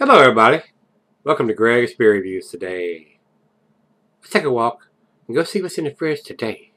Hello everybody. Welcome to Greg's Beer Reviews today. Let's take a walk and go see what's in the fridge today.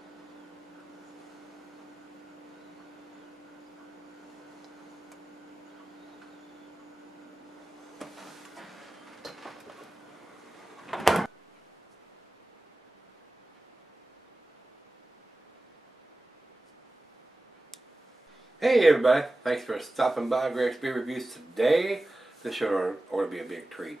Hey everybody, thanks for stopping by Greg's Beer Reviews today. This should ought to be a big treat.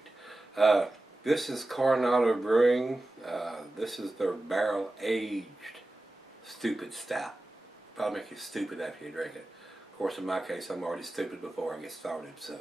Uh, this is Coronado Brewing. Uh, this is their barrel aged stupid stout. Probably make you stupid after you drink it. Of course, in my case, I'm already stupid before I get started. So,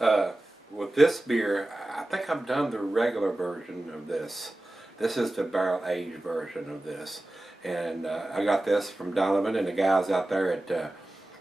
uh, with this beer, I think I've done the regular version of this. This is the barrel aged version of this. And uh, I got this from Donovan and the guys out there at uh,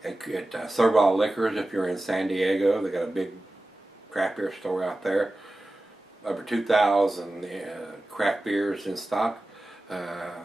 at, at uh, Servall Liquors if you're in San Diego. They got a big craft beer store out there. Over 2,000 uh, craft beers in stock. Uh,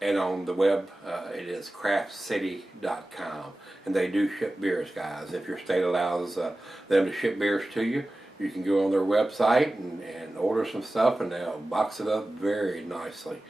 and on the web, uh, it is craftcity.com. And they do ship beers, guys. If your state allows uh, them to ship beers to you, you can go on their website and, and order some stuff and they'll box it up very nicely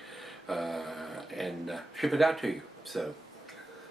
uh, and uh, ship it out to you. So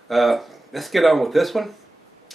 uh, let's get on with this one.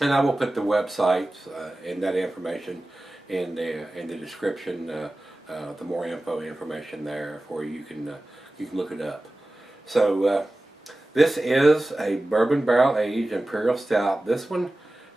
And I will put the website uh, and that information in the in the description. Uh, uh, the more info information there for you. Can uh, you can look it up. So this is a bourbon barrel aged imperial stout. This one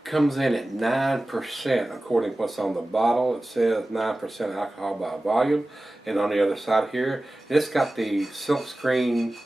comes in at nine percent according to what's on the bottle. It says nine percent alcohol by volume, and on the other side here, it's got the silk screen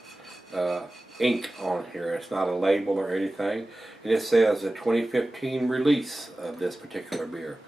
uh, ink on here. It's not a label or anything. And it says a 2015 release of this particular beer.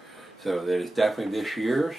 So that is definitely this year's.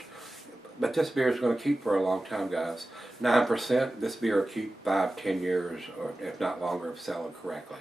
But this beer is going to keep for a long time, guys. 9%, this beer will keep 5, 10 years, or if not longer, if selling correctly.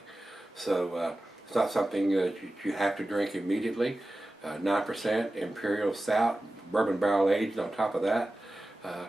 So uh, it's not something that you, have to drink immediately. 9% uh, Imperial Stout, bourbon barrel aged on top of that. Uh,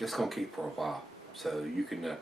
it's going to keep for a while. So you can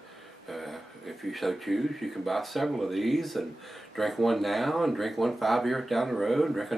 uh, if you so choose, you can buy several of these and drink one now and drink one five years down the road and drink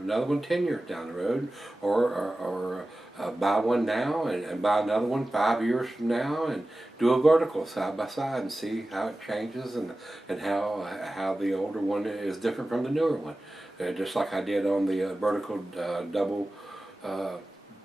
another one ten years down the road or, or, or uh, buy one now and, and buy another one five years from now and do a vertical side by side and see how it changes and, and how, how the older one is different from the newer one. Uh, just like I did on the uh, vertical uh, double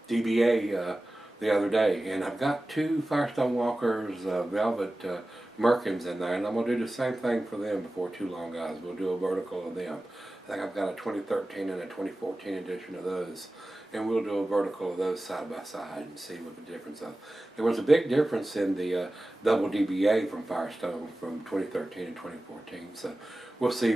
DBA the other day. And I've got two Firestone Walkers uh, Velvet uh, Merkins in there, and I'm going to do the same thing for them before too long, guys. We'll do a vertical of them. I think I've got a 2013 and a 2014 edition of those. And we'll do a vertical of those side by side and see what the difference is. There was a big difference in the uh, double DBA from Firestone from 2013 and 2014. So we'll see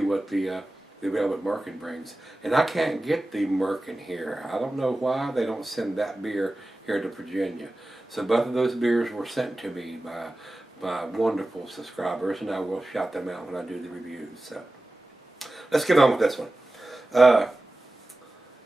what the uh, the Velvet Merkin brings. And I can't get the Merkin here. I don't know why they don't send that beer here to Virginia. So both of those beers were sent to me by by wonderful subscribers, and I will shout them out when I do the reviews. So let's get on with this one. Uh,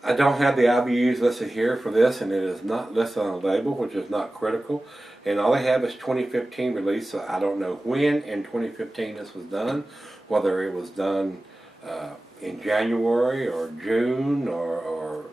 I don't have the IBUs listed here for this, and it is not listed on the label, which is not critical. And all they have is 2015 release, so I don't know when in 2015 this was done, whether it was done uh, in January or June or, or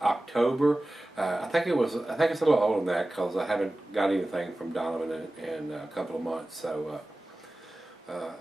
October. Uh, I think it was. I think it's a little older than that because I haven't got anything from Donovan in, in a couple of months. So, uh, uh,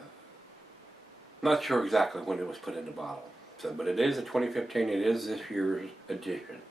not sure exactly when it was put in the bottle. So, but it is a 2015. It is this year's edition.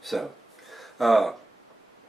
So, uh,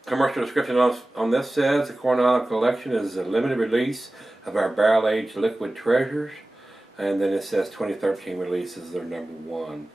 commercial description on, on this says the Coronado Collection is a limited release of our barrel-aged liquid treasures and then it says 2013 release is their number one.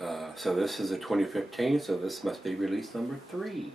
Uh, so this is a 2015, so this must be release number three.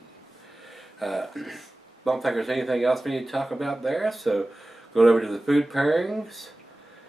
Uh, don't think there's anything else we need to talk about there, so go over to the food pairings.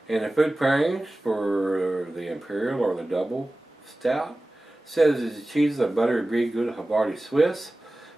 And the food pairings for the Imperial or the Double Stout, Says the cheese are buttery brie good Havarti Swiss.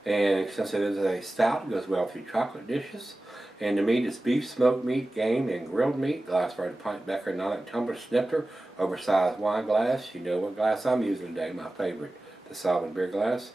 And since it is a stout, it goes well your chocolate dishes. And the meat is beef, smoked meat, game, and grilled meat. Glass for a pint Becker non tumbler snifter, oversized wine glass. You know what glass I'm using today, my favorite, the solid beer glass.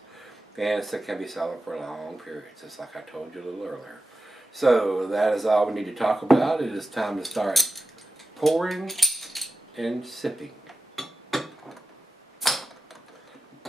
And it can be solid for long periods, just like I told you a little earlier. So that is all we need to talk about. It is time to start pouring and sipping.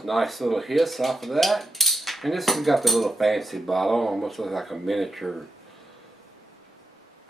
Nice little hiss off of that. And this has got the little fancy bottle, almost looks like a miniature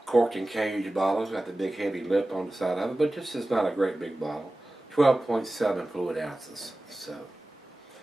corked and cage bottle. It's got the big heavy lip on the side of it, but this is not a great big bottle. 12.7 fluid ounces. So,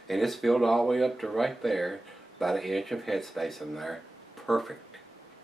and it's filled all the way up to right there, about an inch of headspace in there. Perfect.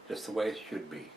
Just the way it should be.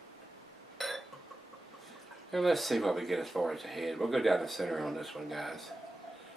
And let's see what we get as far as the head. We'll go down the center on this one, guys.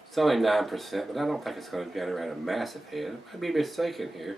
It's only 9%, but I don't think it's going to generate a massive head. I might be mistaken here.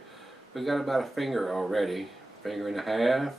We've got about a finger already. Finger and a half.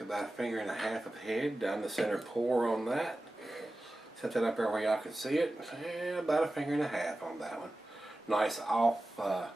About a finger and a half of head down the center pour on that. Set that up there where y'all can see it. And about a finger and a half on that one. Nice off uh,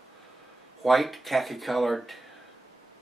white khaki colored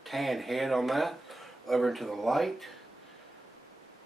tan head on that. Over into the light.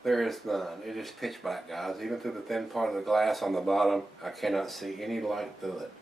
There is none. It is pitch black, guys. Even through the thin part of the glass on the bottom, I cannot see any light through it.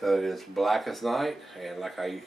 So it is black as night, and like I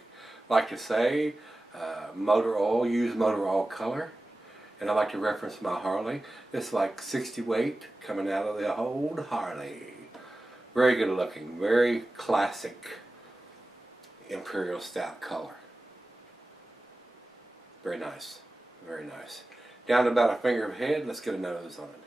like to say, uh, motor oil, use motor oil color. And I like to reference my Harley. It's like 60 weight coming out of the old Harley. Very good looking, very classic Imperial Stout color. Very nice, very nice. Down to about a finger of head, let's get a nose on it.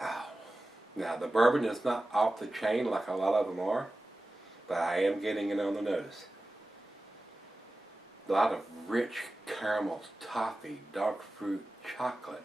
Wow. Now the bourbon is not off the chain like a lot of them are, but I am getting it on the nose. A lot of rich caramel, toffee, dark fruit, chocolate.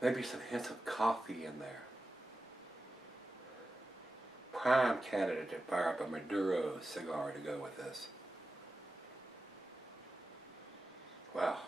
Maybe some hints of coffee in there prime candidate to fire up a Maduro cigar to go with this. Wow.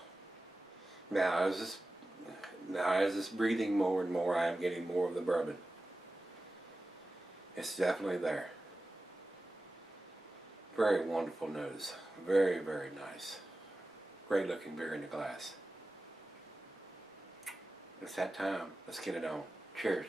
Now as this now as this breathing more and more I am getting more of the bourbon. It's definitely there. Very wonderful nose. Very, very nice. Great looking beer in the glass. It's that time. Let's get it on. Cheers.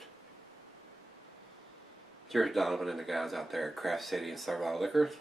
Cheers, Donovan and the guys out there at Craft City and Servall Liquors.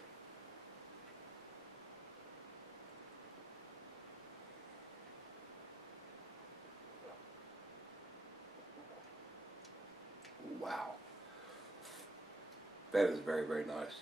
Wow. That is very, very nice.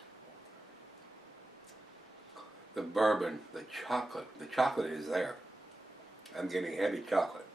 The bourbon, the chocolate, the chocolate is there. I'm getting heavy chocolate.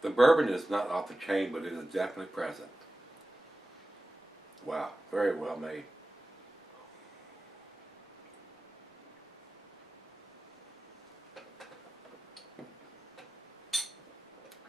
The bourbon is not off the chain, but it is definitely present. Wow, very well made.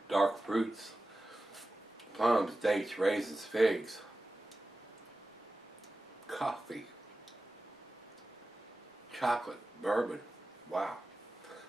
Dark fruits, plums, dates, raisins, figs, coffee, chocolate, bourbon. Wow.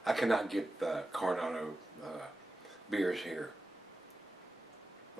I cannot get the Coronado uh, beers here.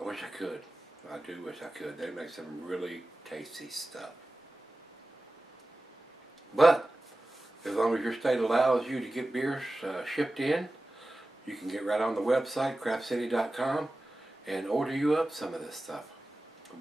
I wish I could. I do wish I could. They make some really tasty stuff. But as long as your state allows you to get beers uh, shipped in, you can get right on the website, craftcity.com, and order you up some of this stuff.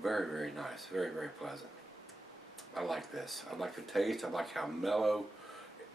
Very, very nice. Very, very pleasant. I like this. I like the taste. I like how mellow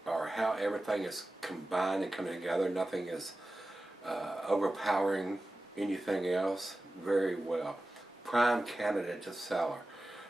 or how everything is combined and coming together. Nothing is uh, overpowering anything else very well. Prime candidate to cellar.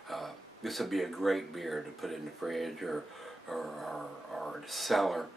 Uh, this would be a great beer to put in the fridge or or, or, or cellar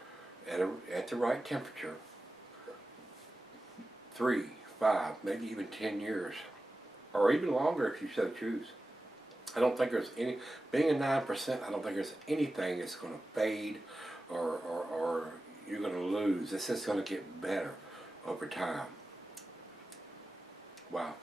at, a, at the right temperature. Three, five, maybe even ten years, or even longer if you so choose. I don't think there's any, being a 9%, I don't think there's anything that's going to fade or, or, or you're going to lose. This is going to get better over time. Wow.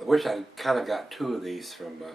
I wish I kind of got two of these from uh,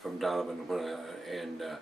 from Donovan when I, and uh,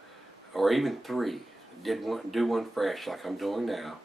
or even three. did one, do one fresh like I'm doing now,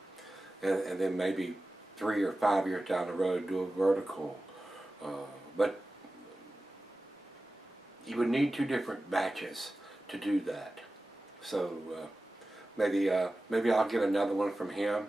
and, and then maybe three or five years down the road do a vertical. Uh, but you would need two different batches to do that. So uh, maybe uh, maybe I'll get another one from him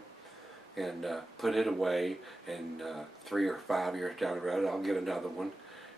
and uh, put it away, and uh, three or five years down the road I'll get another one,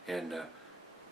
and uh,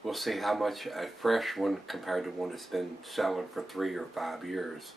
we'll see how much a fresh one compared to one that's been cellared for three or five years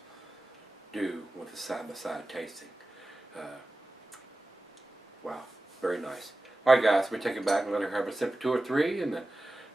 do with the side-by-side tasting. Uh, wow, very nice. All right, guys, we take it back and let her have a sip or two or three, and then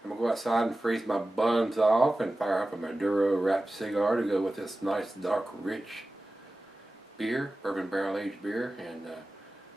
I'm gonna go outside and freeze my buns off and fire up a Maduro wrapped cigar to go with this nice dark rich beer, bourbon barrel aged beer, and uh,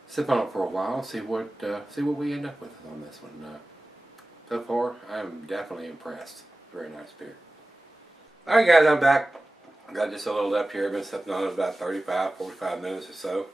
sip on it for a while. See what uh, see what we end up with on this one. Uh, so far, I'm definitely impressed. Very nice beer. All right, guys, I'm back. I got just a little up here. I've Been sipping on it about 35, 45 minutes or so.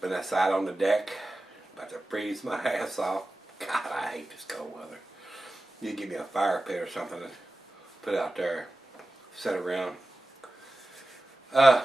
Been outside on the deck, about to freeze my ass off. God, I hate this cold weather. You give me a fire pit or something to put out there, set around. Uh,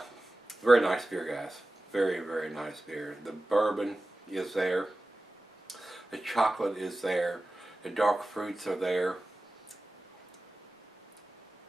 very nice beer, guys. Very, very nice beer. The bourbon is there. The chocolate is there. The dark fruits are there.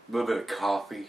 A little bit of coffee.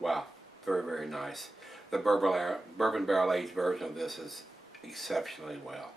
Wow. Very, very nice. The bourbon, bourbon barrel aged version of this is exceptionally well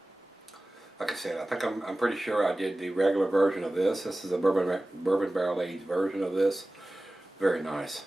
like I said, I think I'm, I'm pretty sure I did the regular version of this. This is a bourbon, bourbon barrel aged version of this. Very nice.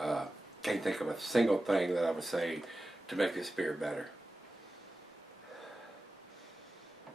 Uh, can't think of a single thing that I would say to make this beer better.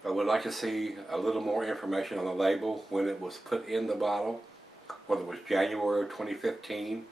I would like to see a little more information on the label when it was put in the bottle, whether it was January of 2015,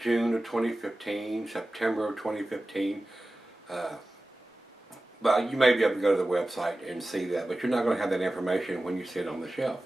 June of 2015, September of 2015. Uh, but you may be able to go to the website and see that, but you're not going to have that information when you sit on the shelf,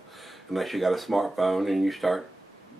unless you got a smartphone and you start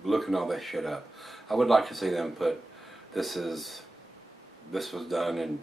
looking all that shit up. I would like to see them put this is this was done in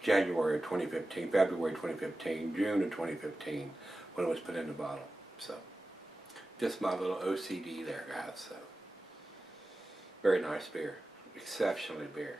January of 2015, February 2015, June of 2015 when it was put in the bottle. So just my little OCD there, guys. So very nice beer, exceptionally beer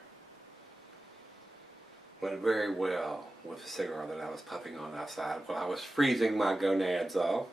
went very well with a cigar that I was puffing on outside while I was freezing my gonads off.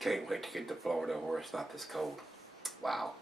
Can't wait to get to Florida where it's not this cold. Wow.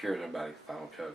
Cheers everybody. Final chug.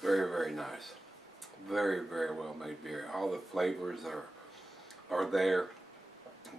Very, very nice very, very well made beer. All the flavors are are there,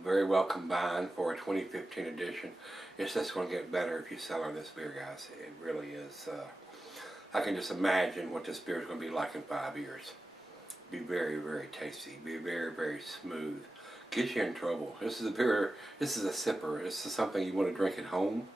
very well combined for a 2015 edition. It's just going to get better if you cellar this beer, guys. It really is. Uh, I can just imagine what this beer is going to be like in five years. Be very, very tasty. Be very, very smooth. Get you in trouble. This is a beer. This is a sipper. This is something you want to drink at home,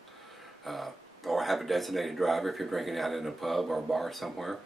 uh, or have a designated driver if you're drinking out in a pub or a bar somewhere.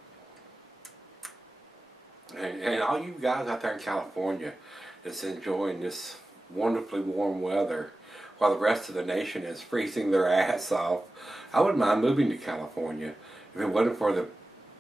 And, and all you guys out there in California that's enjoying this wonderfully warm weather while the rest of the nation is freezing their ass off, I wouldn't mind moving to California if it wasn't for the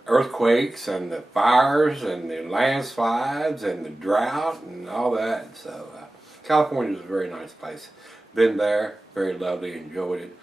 earthquakes and the fires and the landslides and the drought and all that. So uh, California is a very nice place. Been there, very lovely, enjoyed it.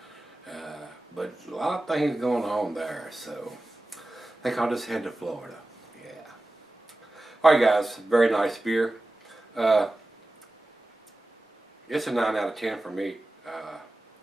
Uh, but a lot of things going on there, so I think I'll just head to Florida. Alright guys, very nice beer. Uh, it's a 9 out of 10 for me. Uh,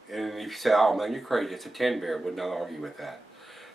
and if you say, oh man, you're crazy, it's a 10 beer, would not argue with that.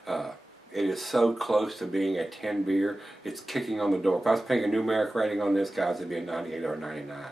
Uh, it is so close to being a 10 beer, it's kicking on the door. If I was putting a numeric rating on this, guys, it'd be a 98 or a 99.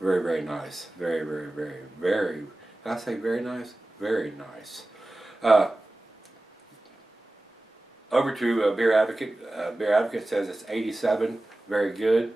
Very, very nice. Very, very, very, very, did I say very nice? Very nice. Over to uh, Beer Advocate. Uh, Beer Advocate says it's 87, very good.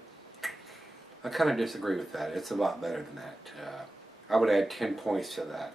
I kind of disagree with that. It's a lot better than that. Uh, I would add 10 points to that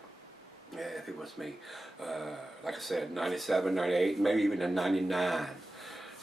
if it was me. Uh, like I said, 97, 98, maybe even a 99.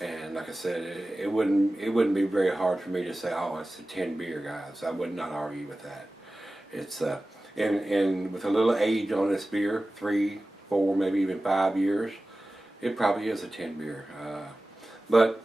And like I said, it, it, wouldn't it wouldn't be very hard for me to say, oh, it's a 10 beer, guys. I would not argue with that. It's uh, and and with a little age on this beer, three, four, maybe even five years, it probably is a tin beer. Uh, but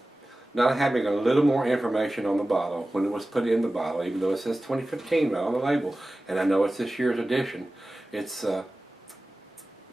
not having a little more information on the bottle when it was put in the bottle, even though it says 2015 right on the label, and I know it's this year's edition, it's uh,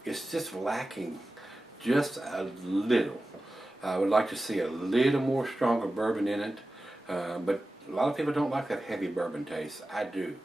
it's just lacking just a little. I would like to see a little more stronger bourbon in it, uh, but a lot of people don't like that heavy bourbon taste. I do.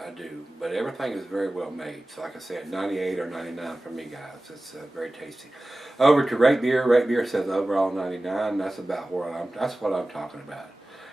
I do. But everything is very well made. So like I said, 98 or 99 for me, guys. It's uh, very tasty. Over to Rate Beer. Rate Beer says overall 99. That's about where I'm, that's what I'm talking about.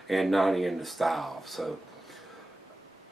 And 90 in the style. So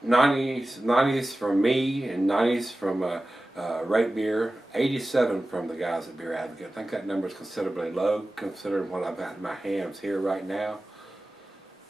90s, 90s from me and 90s from uh, uh, Rate Beer. 87 from the guys at Beer Advocate. I think that number is considerably low considering what I've got in my hands here right now.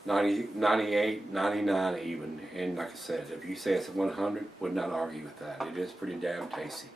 90, 98, 99 even. And like I said, if you say it's 100, would not argue with that. It is pretty damn tasty.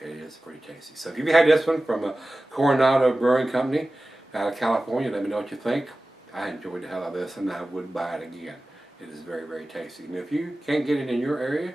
It is pretty tasty. So if you've had this one from a Coronado Brewing Company out of California, let me know what you think. I enjoyed the hell out of this and I would buy it again. It is very, very tasty. And if you can't get it in your area,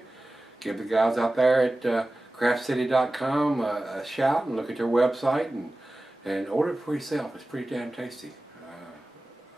give the guys out there at uh, craftcity.com a, a shout and look at their website and, and order it for yourself. It's pretty damn tasty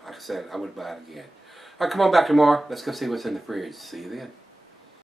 like I said, I would buy it again. All right, come on back tomorrow. Let's go see what's in the fridge. See you then.